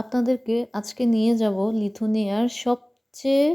আপনাদেরকে আজকে নিয়ে যাব লিথুনিয়ার সবচেয়ে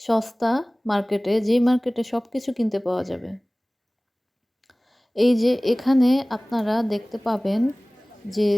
সস্তা মার্কেটে, যেই মার্কেটে সব কিছু কিনতে পাওয়া যাবে। এই যে এখানে আপনারা দেখতে পাবেন যে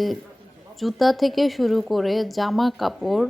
জুতা থেকে শুরু করে জামা কাপড়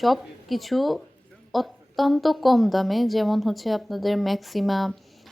সব কিছু অত্যন্ত কম দামে, যেমন হচ্ছে আপনাদের ম্যাক্সিমা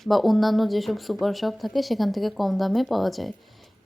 বা অন্যান্য যেসব সুপার শপ থাকে সেখান থেকে কম দামে পাওয়া যায়।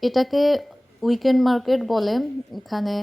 এটাকে উইকেন্ড মার্কেট বলে এখানে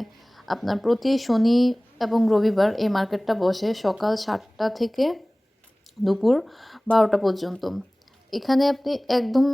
আপনার প্রতি শনি এবং রবিবার এই মার্কেটটা বসে সকাল সাতটা থেকে দুপুর বারোটা পর্যন্ত। এখানে আপনি একদম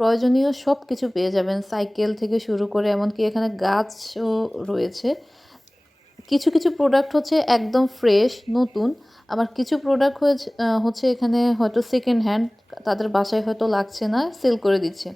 প্রয়োজনীয় সব কিছু পেয়ে যাবেন, সাইকেল থেকে শুরু করে এমনকি এখানে গাছও রয়েছে। কিছু কিছু প্রোডাক্ট হচ্ছে একদম ফ্রেশ নতুন। আবার কিছু প্রোডাক্ট হয়েছে হচ্ছে এখানে হয়তো সেকেন্ড হ্যান্ড তাদের বাসায় হয়তো লাগছে না সেল করে দিচ্ছে।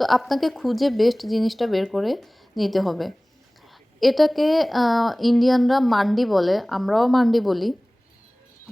তো আপনাকে খুঁজে বেস্ট জিনিসটা বের করে নিতে হবে। এটাকে ইন্ডিয়ানরা মান্ডি বলে, আমরাও মান্ডি বলি।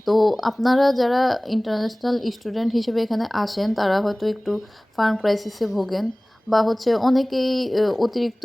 তো আপনারা যারা ইন্টারন্যাশনাল স্টুডেন্ট হিসেবে এখানে আসেন, তারা হয়তো একটু ফার্ম ক্রাইসিসে ভোগেন বা হচ্ছে অনেকেই অতিরিক্ত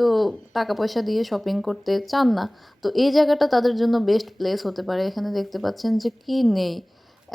টাকা পয়সা দিয়ে শপিং করতে চান না। তো এই জায়গাটা তাদের জন্য বেস্ট প্লেস হতে পারে। এখানে দেখতে পাচ্ছেন যে কি নেই।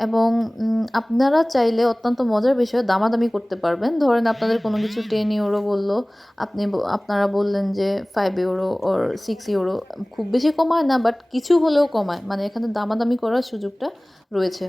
এবং আপনারা চাইলে অত্যন্ত মজার বিষয়ে দামাদামি করতে পারবেন। ধরেন আপনাদের কোনো কিছু টেন ইউরো বলল, আপনি আপনারা বললেন যে five euro or six euro খুব বেশি কমায় না বাট কিছু হলেও কমায়। মানে এখানে দামাদামি করার সুযোগটা রয়েছে।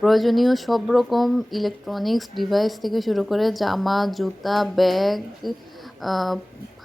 প্রয়োজনীয় সব রকম ইলেকট্রনিক্স ডিভাইস থেকে শুরু করে জামা, জুতা ব্যাগ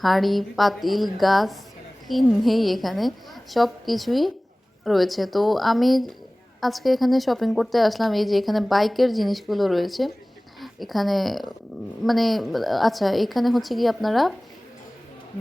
হাঁড়ি, পাতিল, গাছ, কি নেই এখানে সব কিছুই রয়েছে। তো আমি আজকে এখানে শপিং করতে আসলাম, এই যে এখানে বাইকের জিনিসগুলো রয়েছে। এখানে মানে আচ্ছা এখানে হচ্ছে কি আপনারা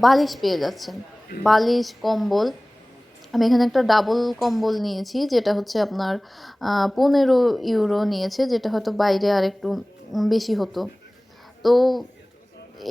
বালিশ পেয়ে যাচ্ছেন। বালিশ, কম্বল। আমি এখানে একটা ডাবল কম্বল নিয়েছি, যেটা হচ্ছে আপনার পনেরো ইউরো নিয়েছে, যেটা হয়তো বাইরে আর একটু বেশি হতো। তো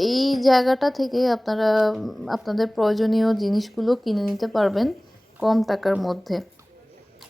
এই জায়গাটা থেকে আপনারা, আপনাদের প্রয়োজনীয় জিনিসগুলো কিনে নিতে পারবেন কম টাকার মধ্যে।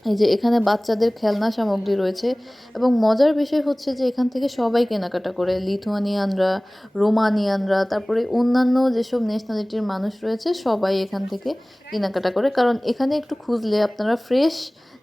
এই যে এখানে বাচ্চাদের খেলনা সামগ্রী রয়েছে এবং মজার বিষয় হচ্ছে যে এখান থেকে সবাই কেনাকাটা করে। লিথুয়ানিয়ানরা, রোমানিয়ানরা, তারপরে অন্যান্য যেসব ন্যাশনালিটির মানুষ রয়েছে, সবাই এখান থেকে কেনাকাটা করে। কারণ এখানে একটু খুঁজলে আপনারা ফ্রেশ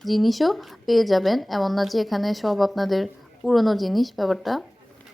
জিনিসও পেয়ে যাবেন। এমন না যে এখানে সব আপনাদের পুরনো জিনিস, ব্যাপারটা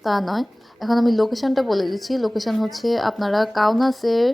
তা নয়। এখন আমি লোকেশানটা বলে দিচ্ছি। লোকেশান হচ্ছে আপনারা কাউনাসের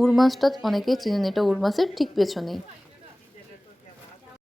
উরমাসটা অনেকেই চিনেন। এটা উরমাসের ঠিক পেছনেই।